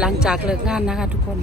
หลังจากเลิกงานนะคะทุกคน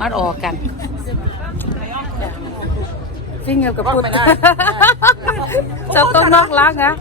มาออกกันฟิงเงียบกับพูดจะต้องนอกล้างนะ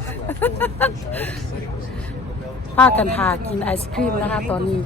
พากันทากินไอศครีมนะคะตอนนี้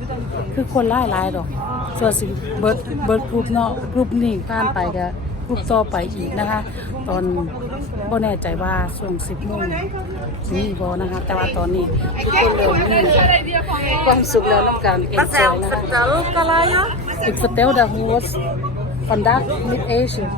คือคนไล่ไล่ดอก ส่วนสิเบิร์ดเบิร์ดกรุ๊ปเนาะกรุ๊ปนี้ผ่านไปก็ ปต่อไปอีกนะคะ ตอนบ่แน่ใจว่าช่วงสิบโมงสิมีบอนะคะ แต่ว่าตอนนี้ทุกคนเริ่มมีความสุขแล้วน้ำการเอ็นจอยนะคะ Vertel kalaya. Ik vertelde hoe was vandaag met Asia.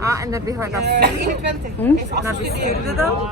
Ah, en heb je dat Hm? naar bestuurde dan?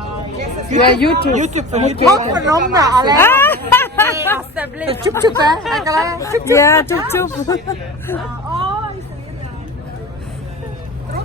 Ja, YouTube. YouTube van Ook genomen, alleen. Alsjeblieft. Chup chup hè? Kalaya. Ja, chup chup.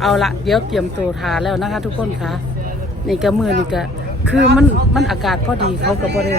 เอาละเดี๋ยวเตรียมตัวทาแล้วนะคะ ทุกคนคะนี่ก็มือนี่ก็คือมันมันอากาศพอดีเขาก็บ่ได้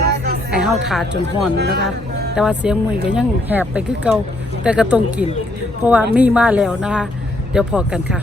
ให้เฮาทาจนฮ้อนนะคะ แต่ว่าเสียงมือก็ยังแหบไปคือเก่าแต่ก็ต้องกิน เพราะว่ามีมาแล้วนะคะ เดี๋ยวพอกันค่ะ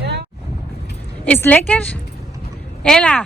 Is lekker? Ella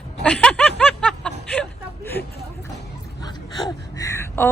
โอ้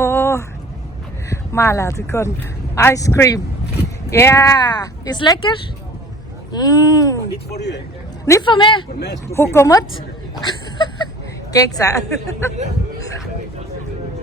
มาแล้วทุกคนไอศครีม yeah is lekker mm. Niet voor u, hè? niet voor mij Voor mij is het hoe komt het kijk ze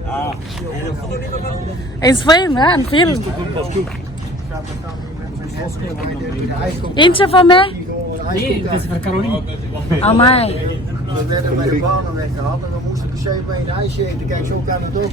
Ah, en een foto niet van is film hè een film Pas toe. eentje voor mij Nee, dat is voor Caroline. aan mij We werden bij de banen weggehaald en we moesten per se bij een ijsje eten. Kijk, zo kan het ook.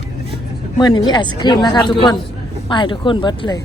มื่อนี้มีไอศครีมนะคะทุกคนมาให้ทุกคนเบิดเลย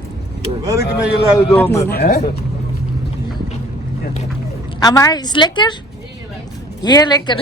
Werken met je luie domme. Hè? Amai, is lekker heel lekker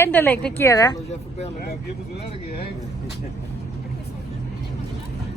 eindelijk een keer hè Je keer, hè?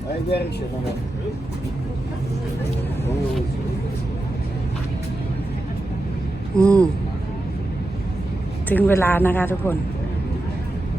Hij werkt je dan. อืมถึงเวลานะคะทุกคน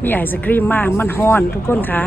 มีไอศกรีมมาก มันฮ้อนทุกคนคะ่ะ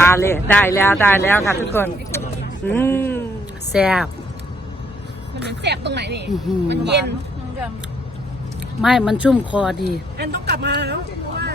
อาเลยได้แล้วได้แล้วค่ะทุกคน อืมแซ่บมันแสบตรงไหนนี่อื้อหือมันเย็น ไม่มันชุ่มคอดีอันต้องกลับมาแล้วเพราะว่า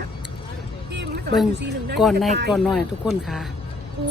พี่ไม่สามารเบิ่ถงอยู่ซีหนึ่งได้ก่อนในจะตายก่อนหน่อยทุกคนค่ะ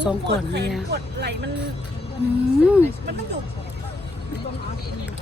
สองก่อนเนี่ย กดไหลมันอืมมันต้องอยู่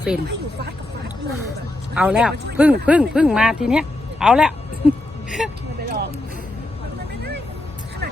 ฟินให้อยู่ฟาดกับฟาดเลยแบบเอาแล้ว พึ่งพึ่งพึ่งมาทีเนี้ย เอาแล้วขนาดเ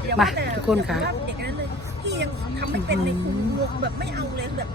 ดียวมาแต่ทุกคนค่ะเด็กนั้นเลยพี่ยังทำไม่เป็นในคุงวงแบบไม่เอาเลยแบบ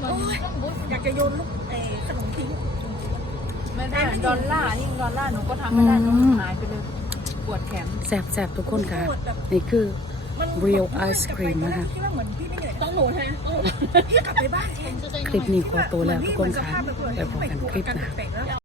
โอ้ยอยากจะโยนลูกเออขนมทิ้งไม่ได้ดอลลาร์ยิ่งดอลลาร์หนูก็ทำไม่ได้หนูหายไปเลยปวดแขน แสบแสบทุกคนค่ะ นี่คือ มัน real ice cream นะคะคิดว่าเหมือนพี่ไม่เหนื่อยต้องหนูใช่ไหมพี่กลับไปบ้านเองคลิปนี้ขอตัวแล้วทุกคนค่ะไปพบกันคลิปหนะแปลกๆแล้ว